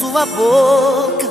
sua boca.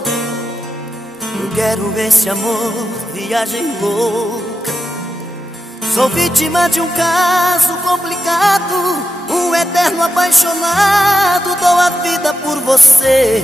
Eu quero esse amor, viagem louca. Sou vítima de um caso complicado, um eterno apaixonado. Dou a vida por você,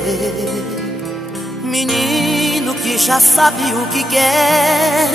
menino que já sabe o que quer.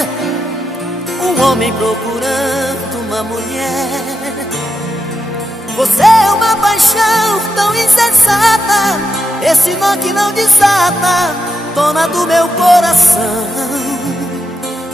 Um homem procurando uma mulher. Você é uma paixão tão insensata Esse nó que não desata Dona do meu coração.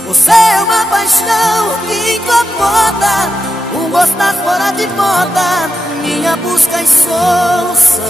Você é uma paixão que incomoda Um gostar fora de moda Minha busca e solução.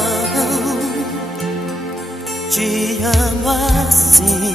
Te amo assim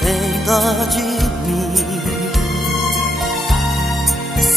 Tem dó de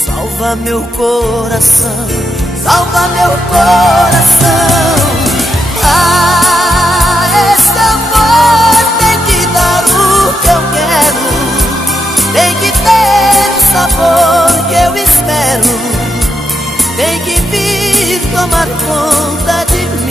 Salva meu coração, salva meu coração. Ah, esse amor tem que dar o que eu quero, tem que ter o sabor que eu espero, tem que vir tomar conta de mim.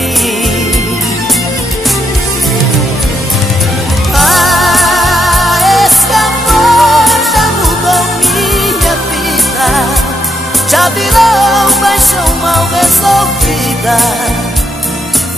Já virou paixão mal resolvida.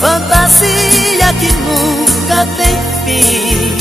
Fantasia que nunca tem fim.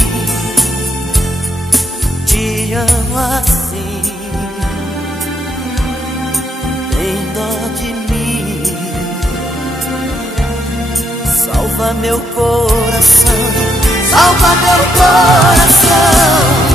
Te amo assim. Tem dó de mim. Salva meu coração. Salva meu coração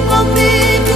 não convive.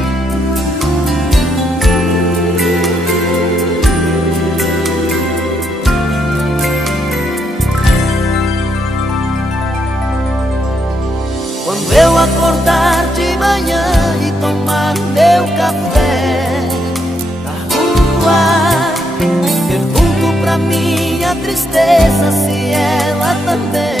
minha tristeza se ela também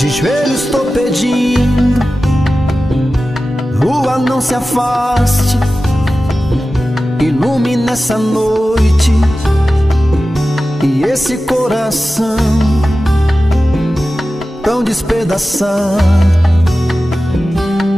De joelhos estou pedindo, lua não se afaste, ilume essa noite. E esse coração tão despedaçado.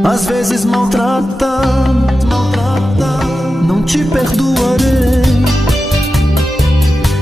Às vezes maltratado, maltratado, não te perdoarei.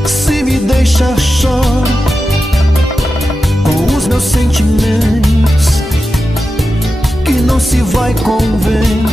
Se me deixar chorar sentimentos que não se vai convém.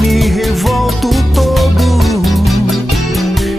Me revolto todo,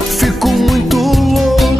fico muito louco,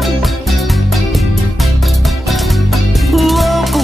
louco,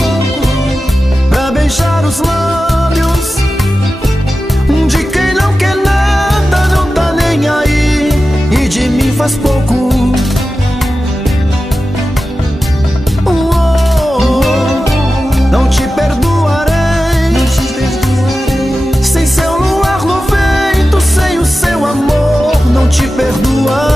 louco pra beijar os lábios de quem não quer nada, não tá nem aí e de mim faz pouco.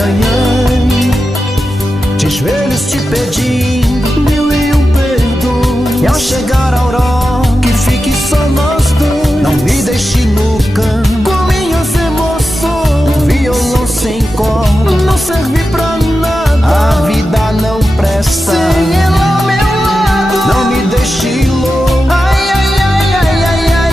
ai, ai, ai. De joelhos te pedi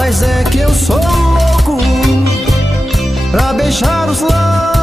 Mas é que eu sou louco pra beijar os lábios.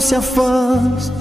não se afasta.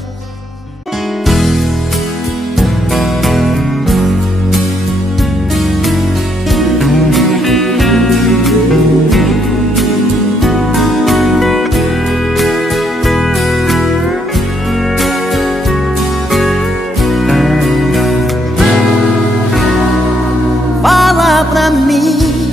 pra mim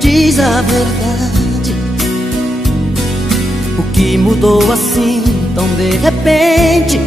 Diz a verdade O que mudou assim tão de repente?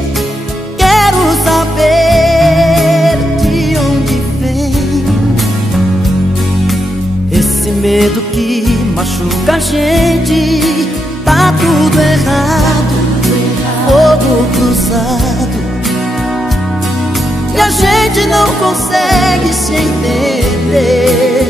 Quero saber de onde vem esse medo que machuca a gente. Tá tudo errado, fogo cruzado. E a gente não consegue se entender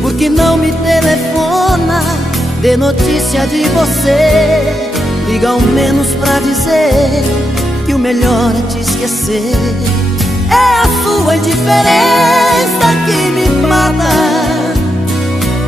Porque não me telefona Dê notícia de você Liga ao menos pra dizer Que o melhor é te esquecer. É a sua indiferença que me mata.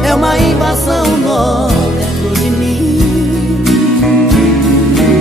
É uma invasão nova dentro de mim.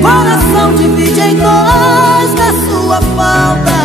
Coração divide em dois na sua falta.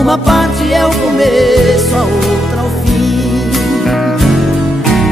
Uma parte é o começo, a outra é o fim.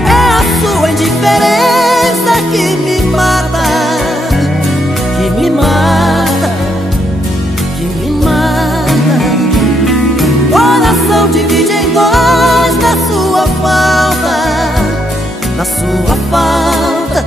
É a sua indiferença que me Que me mata, que me mata. Coração divide em dois na sua falta Na sua falta,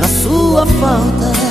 na sua falta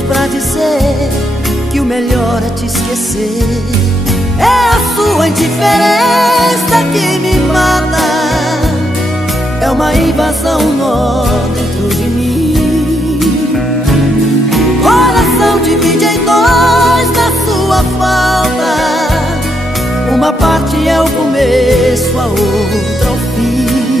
é o começo, a outra o fim.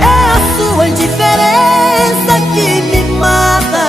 É a sua indiferença que me mata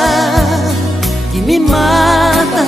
Que me mata,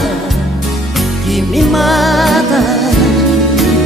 que me mata.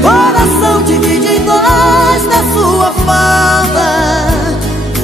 Coração divide em dois na sua falta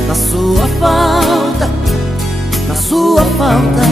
Na sua falta, na sua falta.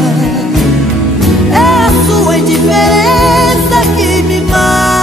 É a sua indiferença que me mata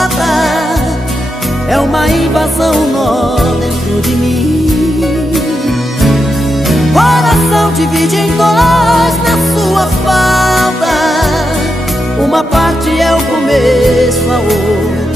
é uma invasão nó dentro de mim. Coração divide em dois na sua falta Uma parte é o começo, a outra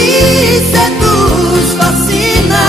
que seduz, fascina,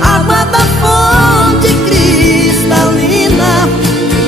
água da fonte cristalina,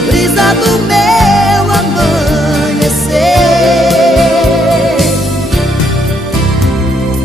brisa do meu amanhecer.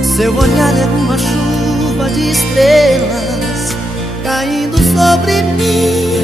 Seu olhar é uma chuva de estrelas caindo sobre mim.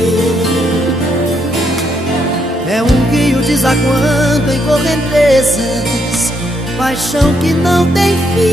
É um guio desaguando em correntezas paixão que não tem fim.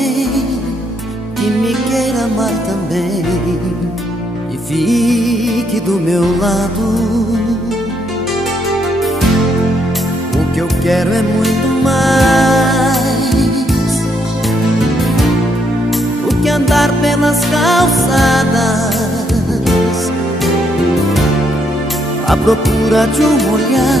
à procura de um olhar,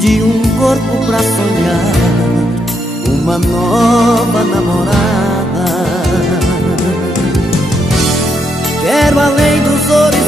de um corpo pra sonhar, uma nova namorada. Quero além dos horizontes,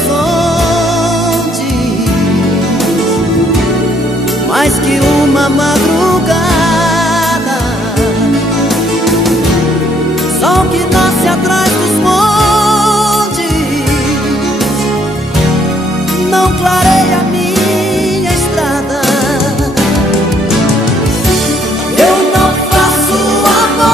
mais que uma madrugada.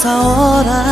Nessa hora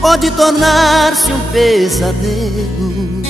pode tornar-se um pesadelo.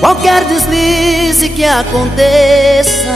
Qualquer deslize que aconteça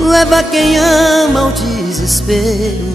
leva quem ama ao desespero.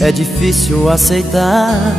É difícil aceitar,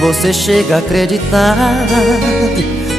você chega a acreditar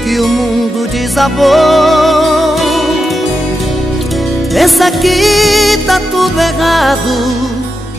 que o mundo desabou. Pensa que tá tudo errado,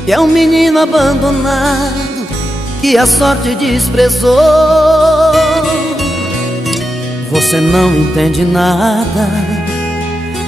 que é um menino abandonado, que a sorte desprezou. Você não entende nada,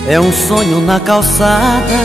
é um sonho na calçada,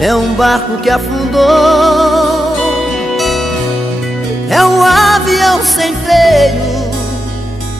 é um barco que afundou, é um avião sem freio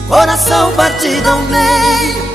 Coração partido ao meio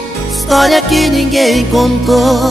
História que ninguém contou.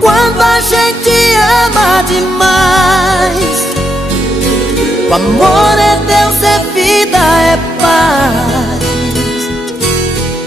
Quando a gente ama demais O amor é Deus, é vida, é paz.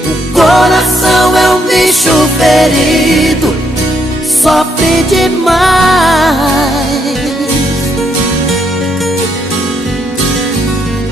O coração é um bicho ferido Sofre demais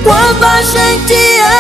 Quando a gente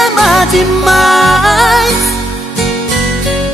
ama demais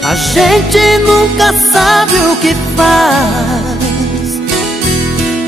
A gente nunca sabe o que faz.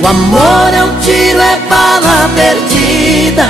O amor é um tiro, é bala perdida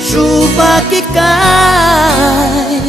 Chuva que cai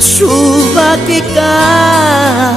Chuva que cai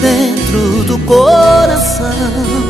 Dentro do coração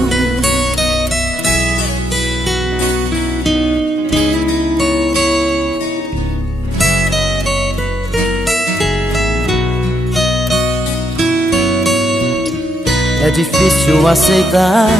É difícil aceitar.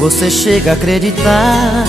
Você chega a acreditar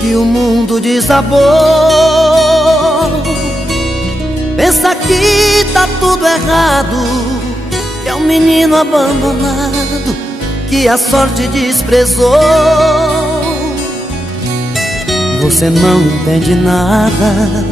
que o mundo desabou. Pensa que tá tudo errado, que é um menino abandonado que a sorte desprezou. Você não entende nada,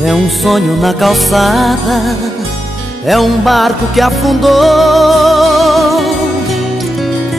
é um sonho na calçada, é um barco que afundou,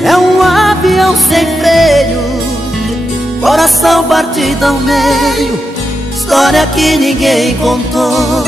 é um avião sem freio, coração partido ao meio, história que ninguém contou.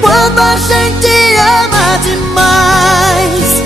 Quando a gente ama demais,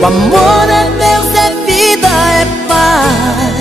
o amor é Deus, é vida, é paz.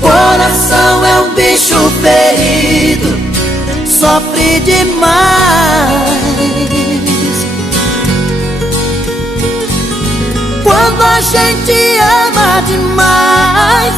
Coração é um bicho ferido, sofre demais. Quando a gente ama demais,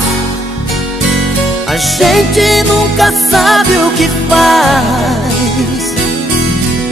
a gente nunca sabe o que faz.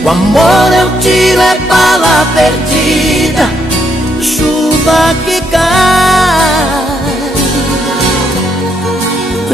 O amor é um tiro, é bala perdida, chuva que cai,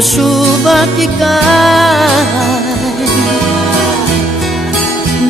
chuva que cai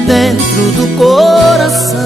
dentro do coração.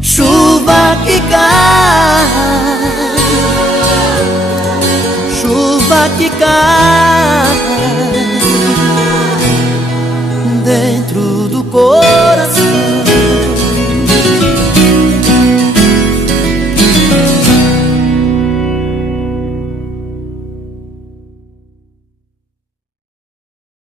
Chuva que cai, chuva que cai dentro do coração.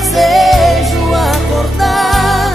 Desejo acordar,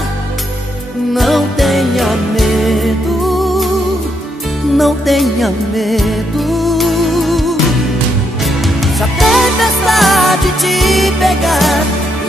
não tenha medo, não tenha medo. Se a tempestade te pegar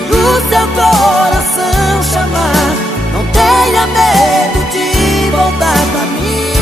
e o seu coração chamar, não tenha medo de voltar pra mim.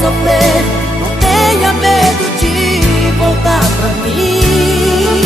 sofrer. Não tenha medo de voltar pra mim.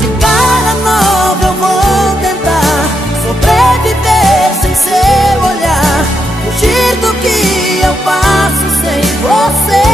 De cara nova eu vou tentar Sobreviver sem seu olhar. Fugir do que eu faço sem você.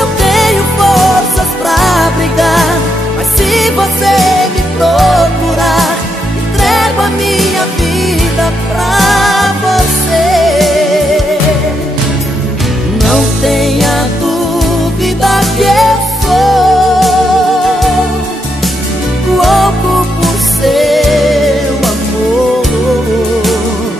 Eu tenho forças pra brigar Mas se você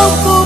louco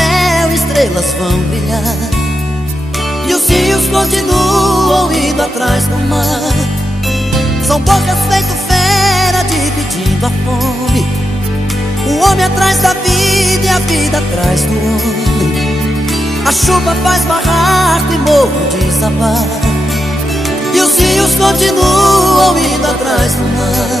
mar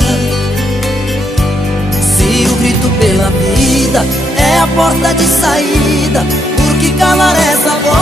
Se o grito pela vida é a porta de saída Por que calar essa voz?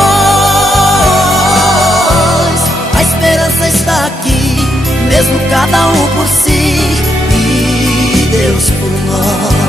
A esperança está aqui, mesmo cada um por si E Deus por nós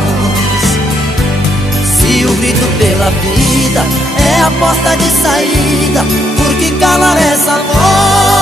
se o grito pela vida é a porta de saída, por que calar essa voz?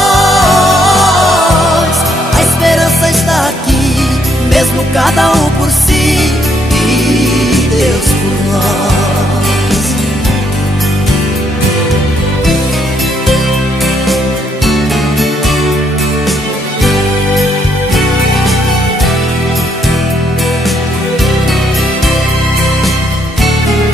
Está aqui, mesmo cada um por si e Deus por nós.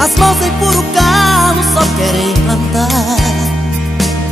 As mãos em puro carro só querem plantar.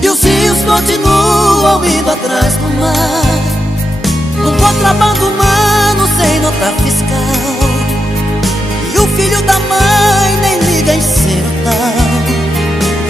E os rios continuam indo atrás do mar. Um contrabando humano sem nota fiscal. E o filho da mãe nem liga em ser tal.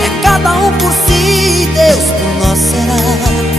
É cada um por si, Deus por nós será.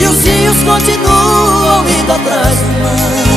E os rios continuam indo atrás do mar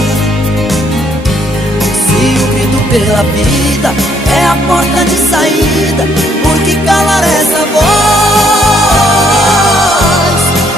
Se o grito pela vida é a porta de saída Por que calar essa voz?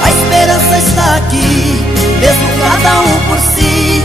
A esperança está aqui Mesmo cada um por si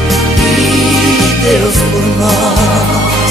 E Deus por nós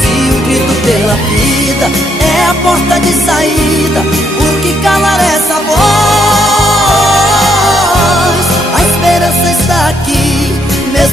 Se o grito pela vida é a porta de saída Por que calar essa voz?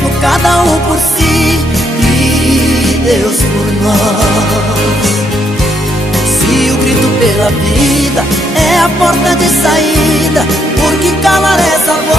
mesmo, cada um por si e Deus por nós. Se o grito pela vida é a porta de saída, por que calar essa voz?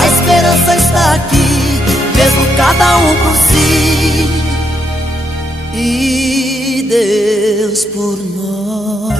A esperança está aqui, mesmo cada um por si e Deus por nós.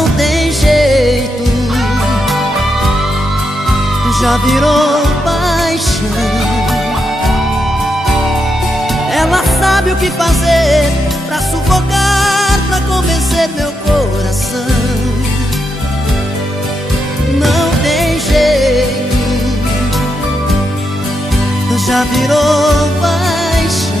virou paixão.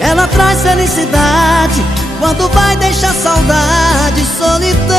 Ela traz felicidade quando vai deixar saudade, solidão.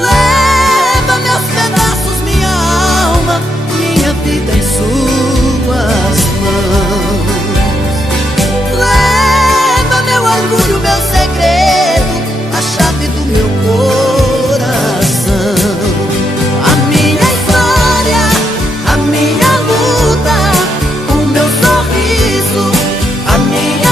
Leva meus pedaços, minha alma, minha vida em suas mãos.